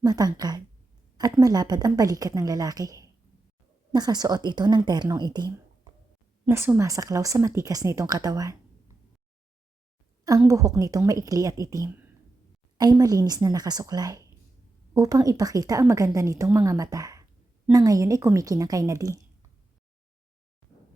Matangkad at malapad ang balikat ng lalaki. Nakasuot ito ng ternong itim na sumasaklaw sa matikas nitong katawan. Ang buhok nitong maikli at itim ay malinis na nakasuklay upang ipakita ang maganda nitong mga mata na ngayon ay kumikinang kay Nadine.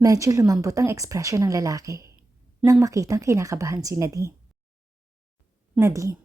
Medyo lumambot ang ekspresyon ng lalaki nang makitang kinakabahan si Nadine. Nadine.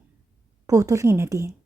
Putol ni Nadine.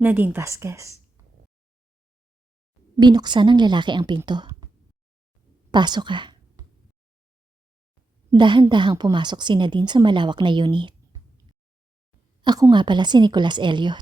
Nadine Vasquez. Binuksan ng lalaki ang pinto. Pasok ka. Dahan-dahang pumasok si Nadine sa malawak na unit. Ako nga pala si Nicholas Elliot.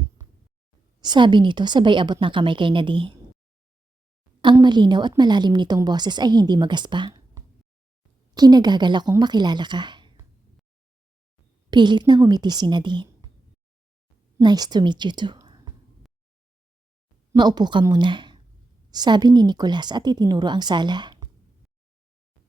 Sabi nito sabay abot ng kamay kay Nadine. Ang malinaw at malalim nitong boses ay hindi magaspang. Kinagagal akong makilala ka. Pilit na humiti si Nadine. Nice to meet you too. Maupo ka muna, sabi ni Nicholas at itinuro ang sala.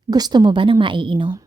Gusto mo ba ng maiinom?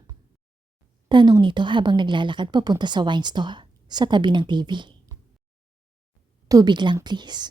Tanong nito habang naglalakad papunta sa wine store sa tabi ng TV. Tubig lang please.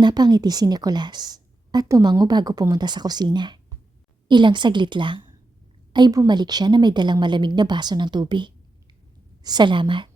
Napangiti si Nicholas at tumango bago pumunta sa kusina. Ilang saglit lang ay bumalik siya na may dalang malamig na baso ng tubig. Salamat.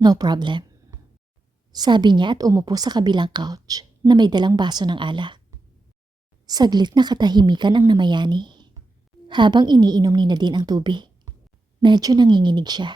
No problem. Sabi niya at umupo sa kabilang couch na may dalang baso ng alak. Saglit na katahimikan ang namayani. Habang iniinom ni Nadine ang tubig, medyo nanginginig siya.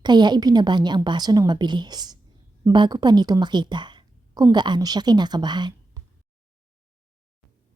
Kaya ibinaba niya ang baso ng mabilis bago pa nito makita kung gaano siya kinakabahan.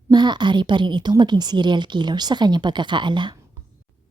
Maaari pa rin itong maging serial killer sa kanyang pagkakaalam.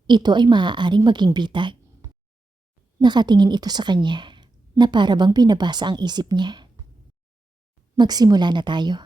Ito ay maaaring maging bitag. Nakatingin ito sa kanya na para bang binabasa ang isip niya. Magsimula na tayo.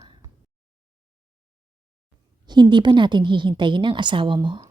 Hindi ba natin hihintayin ang asawa mo?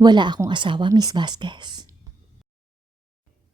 Wala akong asawa, Miss Vasquez.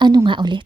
Ano nga ulit?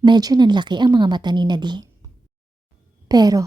Medyo nanlaki ang mga mata ni Nadine. Pero,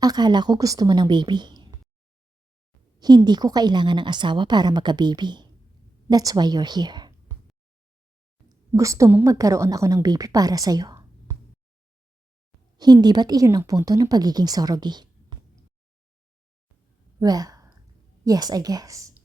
akala ko gusto mo ng baby. Hindi ko kailangan ng asawa para magka-baby. That's why you're here. Gusto mong magkaroon ako ng baby para sa'yo. Hindi ba't iyon ang punto ng pagiging surrogate? Well, yes I guess.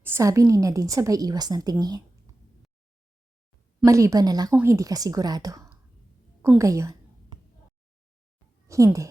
Sabi ni Nadine sabay iwas ng tingin. Maliban na lang kung hindi ka sigurado. Kung gayon. Hindi.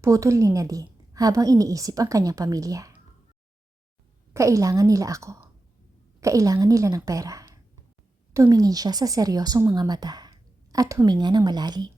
Putol ni Nadine habang iniisip ang kanyang pamilya. Kailangan nila ako. Kailangan nila ng pera. Tumingin siya sa seryosong mga mata at huminga ng malalim.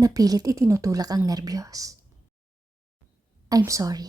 Napilit itinutulak ang nerbiyos. I'm sorry.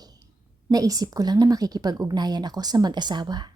Naisip ko lang na makikipag-ugnayan ako sa mag-asawa.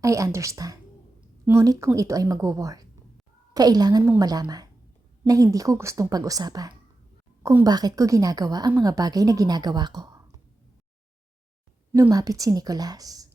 I understand. Ngunit kung ito ay mag-work, kailangan mong malaman na hindi ko gustong pag-usapan kung bakit ko ginagawa ang mga bagay na ginagawa ko. Lumapit si Nicholas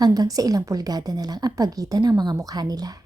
hanggang sa ilang pulgada na lang ang pagitan ng mga mukha nila.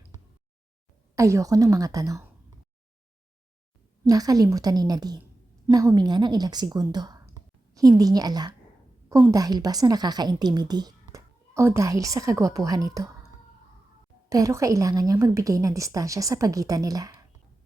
Ayoko ng mga tanong. Nakalimutan ni Nadine na huminga ng ilang segundo. Hindi niya alam kung dahil ba sa nakaka-intimidate o dahil sa kagwapuhan nito. Pero kailangan niyang magbigay ng distansya sa pagitan nila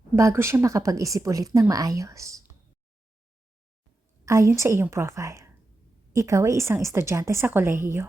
bago siya makapag-isip ulit ng maayos. Ayon sa iyong profile, ikaw ay isang estudyante sa kolehiyo.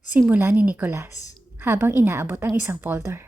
Simula ni Nicholas habang inaabot ang isang folder.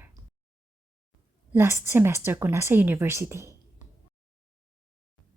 Last semester ko na sa university.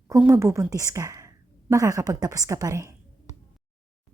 Kung mabubuntis ka, makakapagtapos ka pa rin.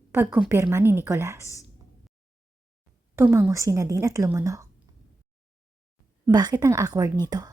Pagkumpirma ni Nicholas. Tumango si Nadine at lumunok. Bakit ang awkward nito?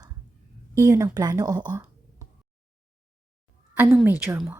Iyon ang plano, oo. Anong major mo?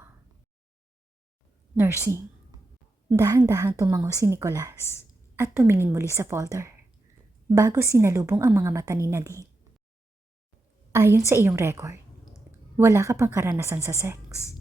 Nursing. Dahang-dahang tumango si Nicholas at tumingin muli sa folder bago sinalubong ang mga mata ni Nadine. Ayon sa iyong record, wala ka pang karanasan sa sex.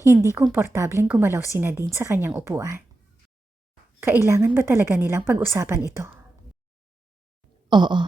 Hindi komportableng gumalaw si Nadine sa kanyang upuan. Kailangan ba talaga nilang pag-usapan ito? Oo,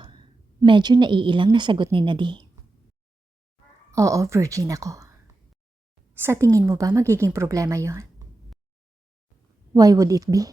medyo naiilang na sagot ni Nadine. Oo, virgin ako. Sa tingin mo ba magiging problema yon? Why would it be?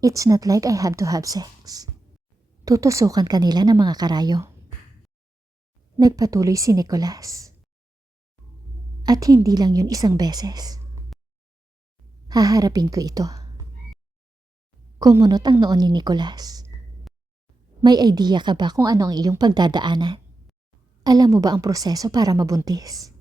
It's not like I have to have sex. Tutusukan kanila ng mga karayo. Nagpatuloy si Nicholas. At hindi lang yun isang beses. Haharapin ko ito. Kumunot ang noon ni Nicholas. May idea ka ba kung ano ang iyong pagdadaanan? Alam mo ba ang proseso para mabuntis?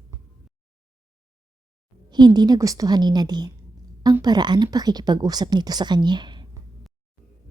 Hindi nagustuhan ni Nadine ang paraan ng pakikipag-usap nito sa kanya.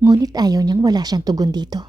Ngunit ayaw niyang wala siyang tugon dito.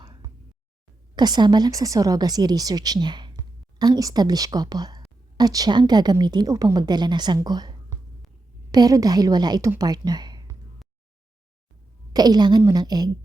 Kasama lang sa surrogacy research niya ang established couple at siya ang gagamitin upang magdala ng sanggol. Pero dahil wala itong partner, kailangan mo ng egg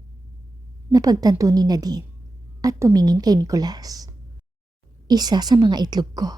na pagtanto ni Nadine at tumingin kay Nicholas. Isa sa mga itlog ko.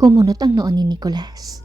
Kumunot ang noon ni Nicholas.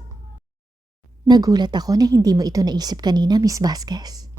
Nagulat ako na hindi mo ito naisip kanina, Miss Vasquez.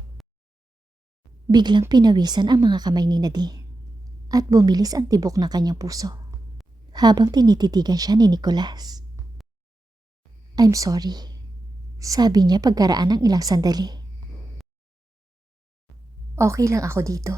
Biglang pinawisan ang mga kamay ni Nadine at bumilis ang tibok ng kanyang puso habang tinititigan siya ni Nicholas. I'm sorry, sabi niya pagkaraan ng ilang sandali. Okay lang ako dito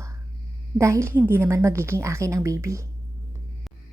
dahil hindi naman magiging akin ang baby.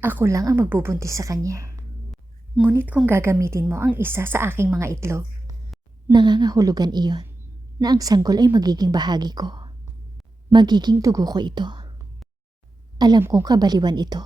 Ako lang ang magbubuntis sa kanya. Ngunit kung gagamitin mo ang isa sa aking mga itlog, nangangahulugan iyon na ang sanggol ay magiging bahagi ko. Magiging dugo ko ito. Alam kong kabaliwan ito,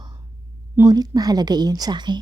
ngunit mahalaga iyon sa akin.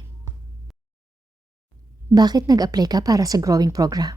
Bakit nag-apply ka para sa growing program?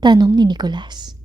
Tanong ni Nicholas.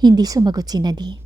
Hindi sumagot si Nadine.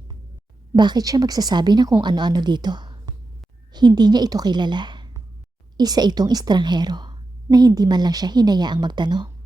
Bakit siya magsasabi na kung ano-ano dito? Hindi niya ito kilala. Isa itong estranghero na hindi man lang siya hinayaang magtanong.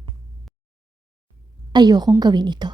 Ayokong gawin ito.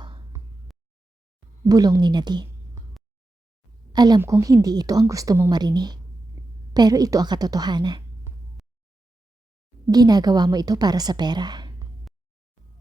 Bulong ni Nadine. Alam kong hindi ito ang gusto mong marinig, pero ito ang katotohanan. Ginagawa mo ito para sa pera.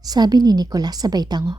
Sabi ni Nicholas sabay tango.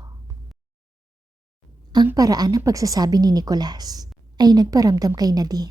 Ang paraan ng pagsasabi ni Nicholas ay nagparamdam kay Nadine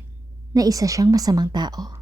na isa siyang masamang tao.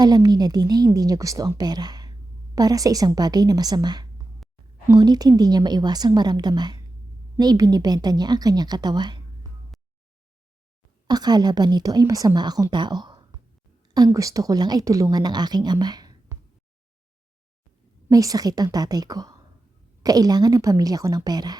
Alam ni Nadine na hindi niya gusto ang pera para sa isang bagay na masama. Ngunit hindi niya maiwasang maramdaman na ibinibenta niya ang kanyang katawan. Akala ba nito ay masama akong tao? Ang gusto ko lang ay tulungan ng aking ama. May sakit ang tatay ko. Kailangan ng pamilya ko ng pera.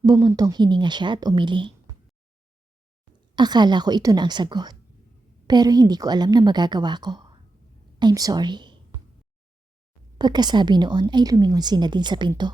Bumuntong hininga siya at umiling. Akala ko ito na ang sagot. Pero hindi ko alam na magagawa ko. I'm sorry. Pagkasabi noon ay lumingon si Nadine sa pinto.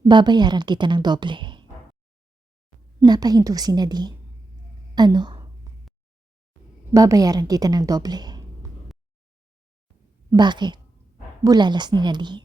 Babayaran kita ng doble. Napahinto si Nadine. Ano? Babayaran kita ng doble. Bakit? Bulalas ni Nadine.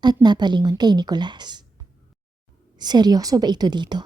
At napalingon kay Nicholas. Seryoso ba ito dito?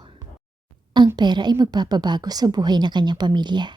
Ang pera ay magpapabago sa buhay ng kanyang pamilya.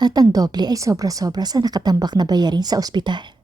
At ang doble ay sobra-sobra sa nakatambak na bayarin sa ospital.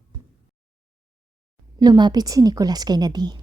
Lumapit si Nicholas kay Nadine.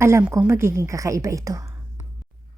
Alam kong magiging kakaiba ito.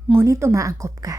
Ngunit umaangkop ka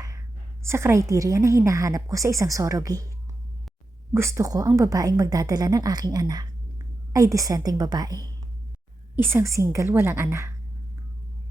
sa kriteriya na hinahanap ko sa isang surrogate. Gusto ko ang babaeng magdadala ng aking anak ay disenteng babae. Isang single walang anak.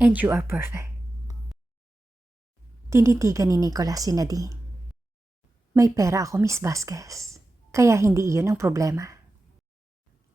And you are perfect. Tinitigan ni Nicolas si Nadine. May pera ako, Miss Vasquez. Kaya hindi iyon ang problema.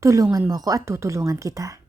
Tulungan mo ko at tutulungan kita.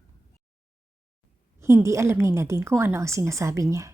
Hindi alam ni Nadine kung ano ang sinasabi niya.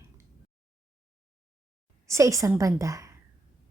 Sa isang banda,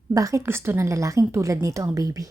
bakit gusto ng lalaking tulad nito ang baby?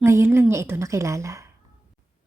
Ngayon lang niya ito nakilala.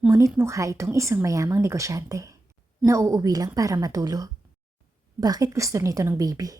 Ngunit mukha itong isang mayamang negosyante na uuwi lang para matulog. Bakit gusto nito ng baby?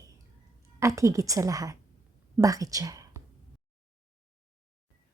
At higit sa lahat, bakit siya?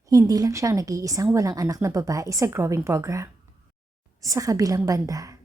Hindi lang siya ang nag-iisang walang anak na babae sa growing program. Sa kabilang banda,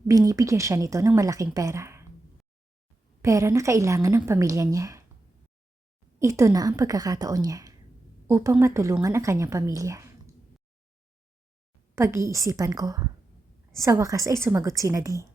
binibigyan siya nito ng malaking pera. Pera na kailangan ng pamilya niya. Ito na ang pagkakataon niya upang matulungan ang kanyang pamilya. Pag-iisipan ko, sa wakas ay sumagot si Nadine.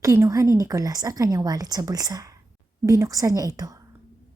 Kinuha ni Nicholas ang kanyang wallet sa bulsa. Binuksan niya ito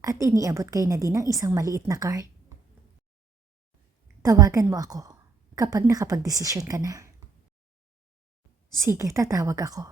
at iniabot kay Nadine ang isang maliit na card. Tawagan mo ako kapag nakapagdesisyon ka na. Sige, tatawag ako.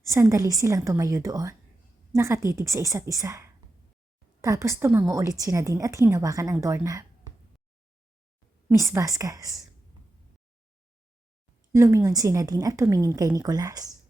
Sandali silang tumayo doon, nakatitig sa isa't isa. Tapos tumango ulit si Nadine at hinawakan ang doorknob. Miss Vasquez. Lumingon si Nadine at tumingin kay Nicolas,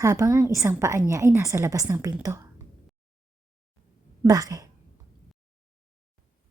habang ang isang paa niya ay nasa labas ng pinto. Bakit?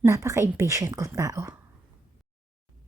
Napaka-impatient kong tao.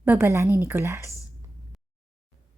Babala ni Nicolas.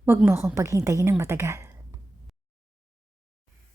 Huwag mo akong paghintayin ng matagal.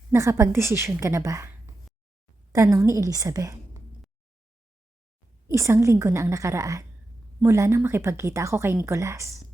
Nakapag-desisyon ka na ba? Tanong ni Elizabeth. Isang linggo na ang nakaraan mula nang makipagkita ako kay Nicolas.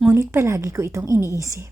Ngunit palagi ko itong iniisip.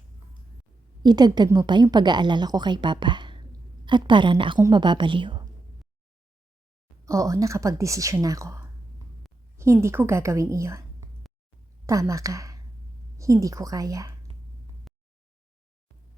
Idagdag mo pa yung pag-aalala ko kay Papa at para na akong mababaliw. Oo, nakapag-desisyon na ako. Hindi ko gagawin iyon. Tama ka. Hindi ko kaya.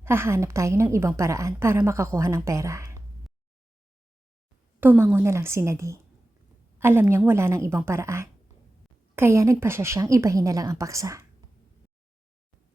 Hahanap tayo ng ibang paraan para makakuha ng pera. Tumango na lang si Nadine. Alam niyang wala ng ibang paraan. Kaya nagpasya siyang ibahin na lang ang paksa.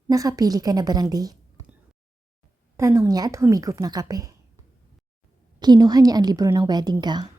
Nakapili ka na ba ng date? Tanong niya at humigop ng kape. Kinuha niya ang libro ng wedding gown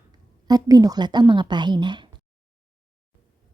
at binuklat ang mga pahina.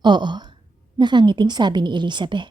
Oo, nakangiting sabi ni Elizabeth.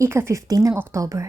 Ika-15 ng October.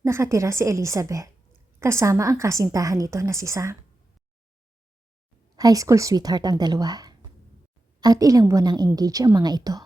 Nakatira si Elizabeth kasama ang kasintahan nito na si Sam. High school sweetheart ang dalawa. At ilang buwan ang engage ang mga ito.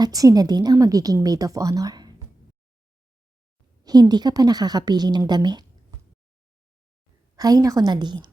At si Nadine ang magiging maid of honor. Hindi ka pa nakakapili ng damit. Hay nako Nadine,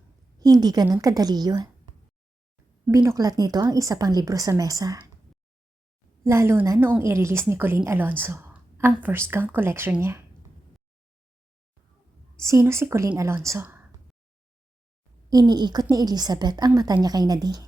hindi ganun kadali yun. Binuklat nito ang isa pang libro sa mesa. Lalo na noong i-release ni Colleen Alonso ang first gown collection niya. Sino si Colleen Alonso? Iniikot ni Elizabeth ang mata niya kay Nadine.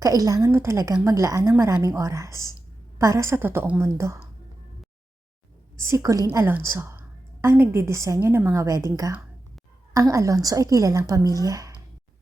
Kailangan mo talagang maglaan ng maraming oras para sa totoong mundo. Si Colleen Alonso ang nagdidisenyo ng mga wedding gown. Ang Alonso ay kilalang pamilya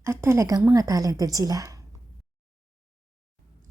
at talagang mga talented sila.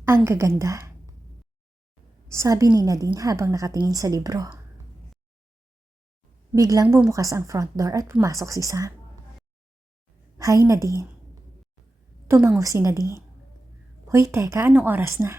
Ang gaganda. Sabi ni Nadine habang nakatingin sa libro. Biglang bumukas ang front door at pumasok si Sam. Hi Nadine. Tumango si Nadine. Hoy teka, anong oras na?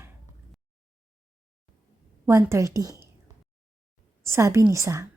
1.30. Sabi ni Sam,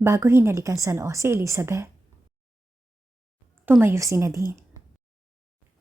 bago hinalikan sa noo si Elizabeth. Tumayo si Nadine.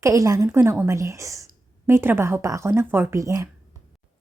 Kailangan ko nang umalis. May trabaho pa ako ng 4pm.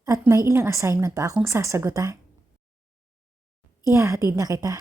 At may ilang assignment pa akong sasagutan. Ihahatid na kita.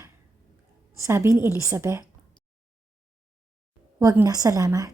Sabi ni Elizabeth. Wag na, salamat.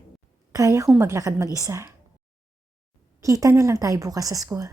Kaya kong maglakad mag-isa. Kita na lang tayo bukas sa school.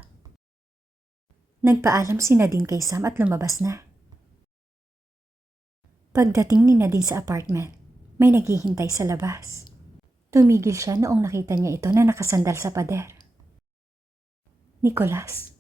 Nagpaalam si Nadine kay Sam at lumabas na. Pagdating ni Nadine sa apartment, may naghihintay sa labas. Tumigil siya noong nakita niya ito na nakasandal sa pader. Nicolas.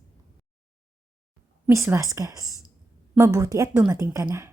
Miss Vasquez, mabuti at dumating ka na.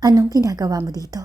Anong ginagawa mo dito?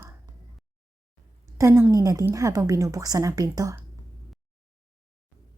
Tanong ni Nadine habang binubuksan ang pinto.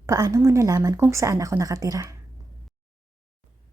Paano mo nalaman kung saan ako nakatira?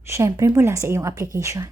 Siyempre mula sa iyong application.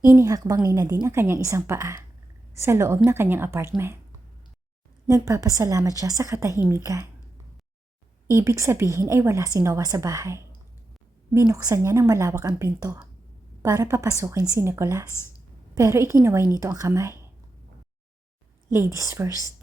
Inihakbang ni Nadine ang kanyang isang paa sa loob ng kanyang apartment. Nagpapasalamat siya sa katahimikan. Ibig sabihin ay wala si Noah sa bahay. Binuksan niya ng malawak ang pinto para papasukin si Nicholas. Pero ikinaway nito ang kamay. Ladies first.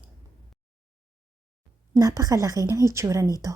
Napakalaki ng hitsura nito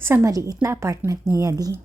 sa maliit na apartment ni Nadine.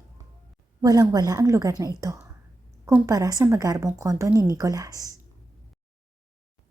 Walang-wala ang lugar na ito kumpara sa magarbong kondo ni Nicholas.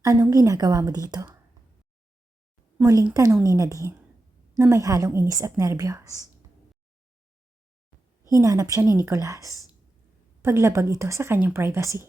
Anong ginagawa mo dito? Muling tanong ni Nadine na may halong inis at nerbiyos. Hinanap siya ni Nicholas. Paglabag ito sa kanyang privacy.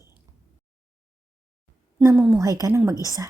Namumuhay ka ng mag-isa.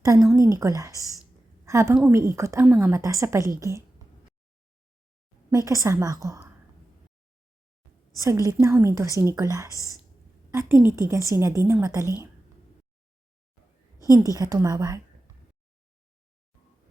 Tanong ni Nicholas habang umiikot ang mga mata sa paligid. May kasama ako. Saglit na huminto si Nicholas at tinitigan si Nadine ng matalim. Hindi ka tumawag.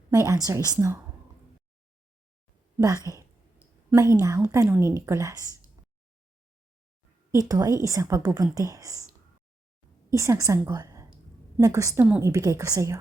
My answer is no. Bakit? Mahinahong tanong ni Nicholas. Ito ay isang pagbubuntis. Isang sanggol na gusto mong ibigay ko sa'yo.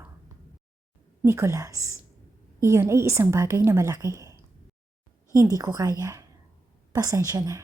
Nicholas, iyon ay isang bagay na malaki. Hindi ko kaya. Pasensya na.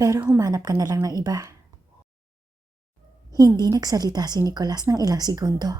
Pero humanap ka na lang ng iba. Hindi nagsalita si Nicholas ng ilang segundo.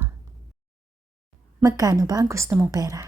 Magkano ba ang gusto mong pera?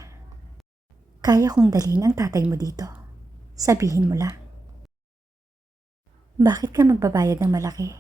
Kaya kong dalhin ang tatay mo dito. Sabihin mo lang. Bakit ka magbabayad ng malaki?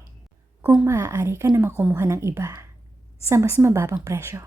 Kung maaari ka na kumuha ng iba sa mas mababang presyo.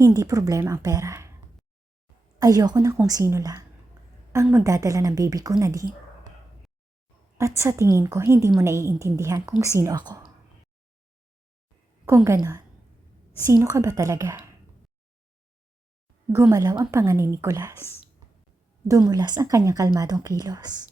Hindi problema ang pera. Ayoko na kung sino lang ang magdadala ng baby ko, Nadine. At sa tingin ko, hindi mo naiintindihan kung sino ako. Kung ganon, sino ka ba talaga? Gumalaw ang panga ni Nicolas. Dumulas ang kanyang kalmadong kilos.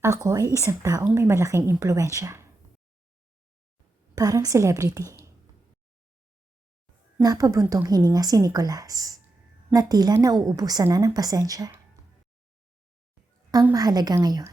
Ako ay isang taong may malaking impluensya. Parang celebrity. Napabuntong hininga si Nicolas na tila nauubusan na ng pasensya. Ang mahalaga ngayon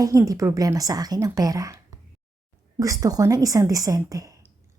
ay hindi problema sa akin ang pera. Gusto ko ng isang disente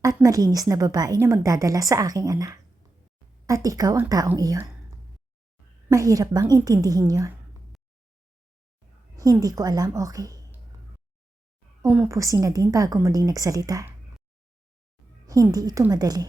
at malinis na babae na magdadala sa aking anak. At ikaw ang taong iyon. Mahirap bang intindihin yon? Hindi ko alam, okay. Umupo si Nadine bago muling nagsalita. Hindi ito madali.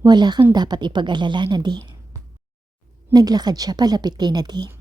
Wala kang dapat ipag-alala, Nadine. Naglakad siya palapit kay Nadine.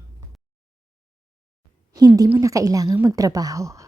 Hindi mo na kailangang magtrabaho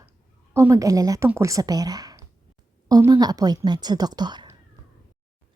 o mag-alala tungkol sa pera o mga appointment sa doktor.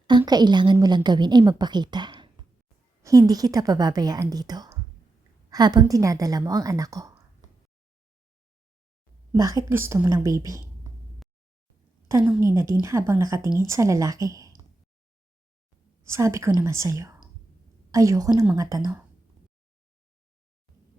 Ang kailangan mo lang gawin ay magpakita. Hindi kita pababayaan dito habang dinadala mo ang anak ko. Bakit gusto mo ng baby? Tanong ni Nadine habang nakatingin sa lalaki. Sabi ko naman sa'yo, ayoko ng mga tanong.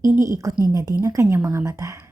Iniikot ni Nadine ang kanyang mga mata.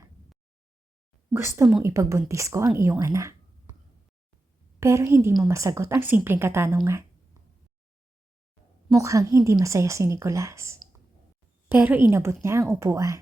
Gusto mong ipagbuntis ko ang iyong anak. Pero hindi mo masagot ang simpleng katanungan. Mukhang hindi masaya si Nicolas. Pero inabot niya ang upuan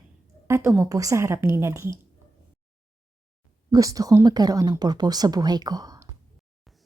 at umupo sa harap ni Nadine. Gusto kong magkaroon ng purpose sa buhay ko.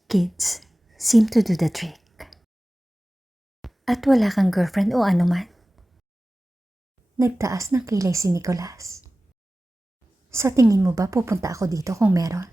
Kids seem to do the trick. At wala kang girlfriend o anuman. Nagtaas ng kilay si Nicolas. Sa tingin mo ba pupunta ako dito kung meron?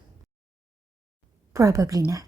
Probably not.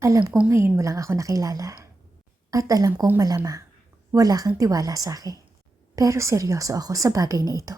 Alam kong ngayon mo lang ako nakilala. At alam kong malamang wala kang tiwala sa akin. Pero seryoso ako sa bagay na ito.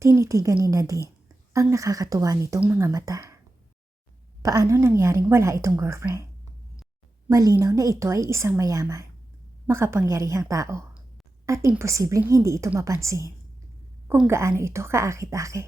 Tinitigan ni Nadine ang nakakatuwa nitong mga mata. Paano nangyaring wala itong girlfriend? Malinaw na ito ay isang mayaman, makapangyarihang tao, at imposibleng hindi ito mapansin kung gaano ito kaakit-akit.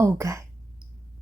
Oh God,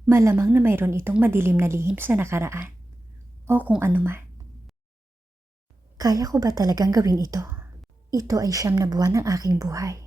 malamang na mayroon itong madilim na lihim sa nakaraan o kung ano man. Kaya ko ba talagang gawin ito? Ito ay siyam na buwan ng aking buhay.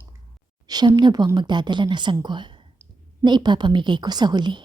Siyam na buwang magdadala ng sanggol na ipapamigay ko sa huli.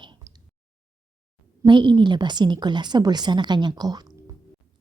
May inilabas si Nicolas sa bulsa ng kanyang coat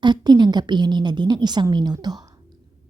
at tinanggap iyon ni Nadine ng isang minuto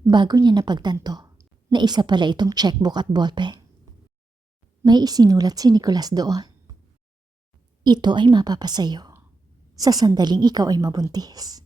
bago niya napagtanto na isa pala itong checkbook at ballpen. May isinulat si Nicolas doon. Ito ay mapapasayo sa sandaling ikaw ay mabuntis.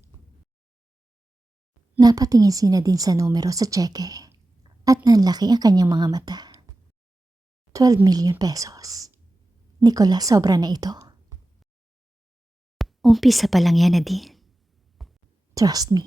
Napatingin si Nadine sa numero sa cheque at nanlaki ang kanyang mga mata. 12 million pesos. Nicolas, sobra na ito. Umpisa pa lang yan, Nadine. Trust me,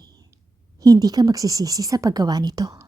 hindi ka magsisisi sa paggawa nito.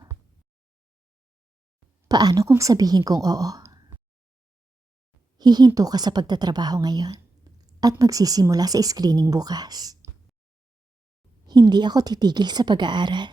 Paano kung sabihin kong oo? Hihinto ka sa pagtatrabaho ngayon at magsisimula sa screening bukas. Hindi ako titigil sa pag-aaral.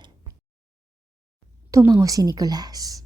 Tumango si Nicolas.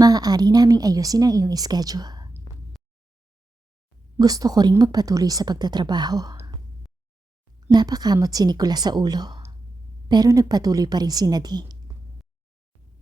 Maaari naming ayusin ang iyong schedule. Gusto ko ring magpatuloy sa pagtatrabaho. Napakamot si Nicolas sa ulo, pero nagpatuloy pa rin si Nadine.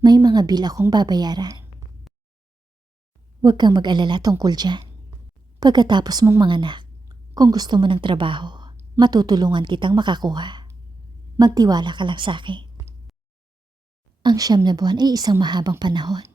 May mga bill akong babayaran. Huwag kang mag-alala tungkol dyan. Pagkatapos mong manganak, kung gusto mo ng trabaho, matutulungan kitang makakuha. Magtiwala ka lang sa akin. Ang siyam na buwan ay isang mahabang panahon.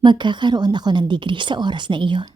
Magkakaroon ako ng degree sa oras na iyon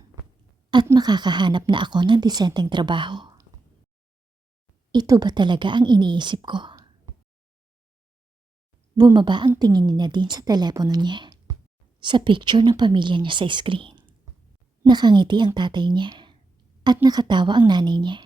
at makakahanap na ako ng disenteng trabaho. Ito ba talaga ang iniisip ko? Bumaba ang tingin ni Nadine sa telepono niya. Sa picture ng pamilya niya sa screen. Nakangiti ang tatay niya at nakatawa ang nanay niya.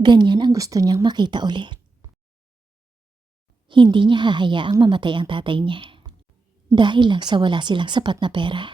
Ganyan ang gusto niyang makita ulit. Hindi niya hahayaang mamatay ang tatay niya. Dahil lang sa wala silang sapat na pera.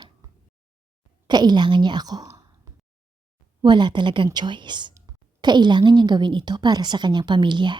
Kailangan niya ako. Wala talagang choice. Kailangan niyang gawin ito para sa kanyang pamilya.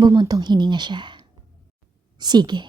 Bumuntong hininga siya. Sige,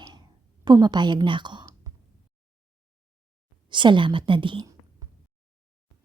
pumapayag na ako. Salamat na din.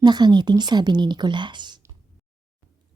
Nakangiting sabi ni Nicolas.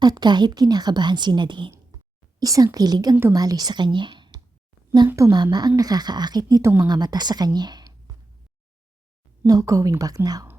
At kahit kinakabahan si Nadine, isang kilig ang dumaloy sa kanya. Nang tumama ang nakakaakit nitong mga mata sa kanya. No going back now.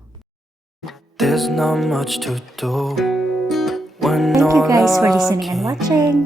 There's not much to do when Thank you guys for listening and watching.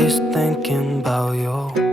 Is thinking about you,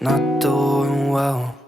not doing well.